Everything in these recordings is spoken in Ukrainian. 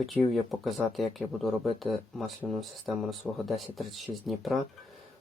Хотів я показати, як я буду робити масляну систему на свого 1036 Дніпра.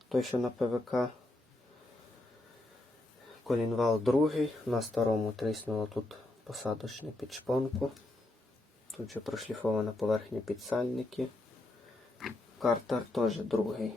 Той, що на ПВК. Колінвал другий. На старому тріснуло тут посадочне під шпонку. Тут вже прошліфована поверхня під сальники. Картер теж другий.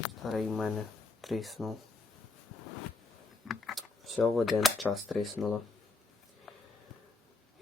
Старий в мене тріснув. Все в один час тріснуло.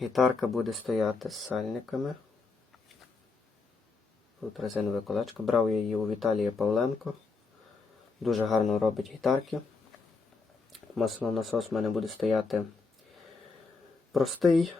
Гітарка буде стояти з сальниками. Резинове колечко. Брав я її у Віталія Павленко. Дуже гарно робить гітарки. Маслонасос в мене буде стояти простий.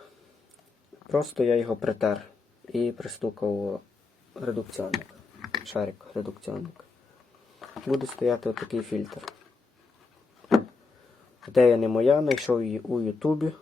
Просто я його притер і пристукав редукціонник. Шарик редукціонник. Буде стояти отакий фільтр. Ідея не моя, знайшов її у Ютубі.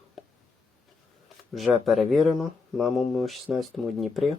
Вже перевірено на моєму 16 му Дніпрі.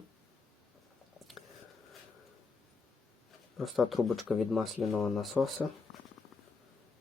Проста трубочка від масляного насоса.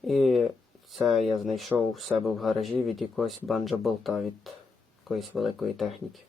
І це я знайшов у себе в гаражі від якогось банджа болта від якоїсь великої техніки.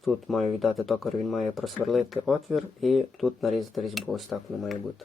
Тут маю віддати токар, він має просверлити отвір і тут нарізати різьбу. Ось так воно має бути.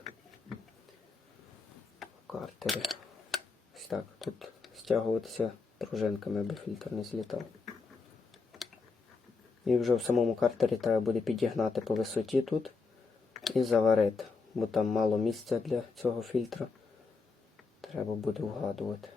Картері. Ось так. Тут стягуватися пружинками, аби фільтр не злітав. І вже в самому картері треба буде підігнати по висоті тут і заварити, бо там мало місця для цього фільтра. Треба буде вгадувати.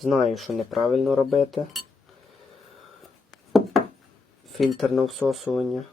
Знаю, що неправильно робити. Фільтр на всосування,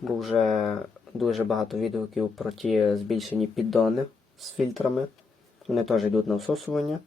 бо вже дуже багато відгуків про ті збільшені піддони з фільтрами. Вони теж йдуть на всосування.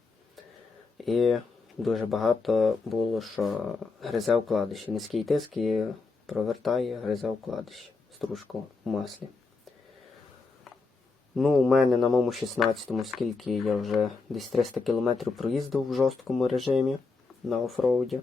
І дуже багато було, що гризе вкладиші. Низький тиск і провертає, гризе вкладиші. Стружку в маслі. Ну, у мене на моєму 16-му, скільки я вже десь 300 км проїздив в жорсткому режимі на офроуді.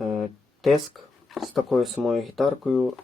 Е, Тиск з такою самою гітаркою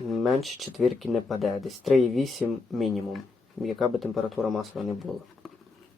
менше четвірки не паде. Десь 3,8 мінімум, яка би температура масла не була.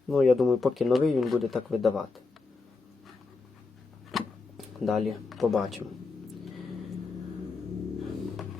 Ну, я думаю, поки новий він буде так видавати. Далі побачимо.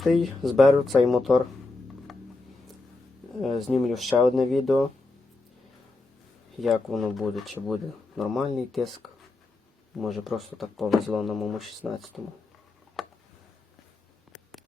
Та зберу цей мотор. Е, Знімлю ще одне відео. Як воно буде, чи буде нормальний тиск. Може просто так повезло на моєму 16-му.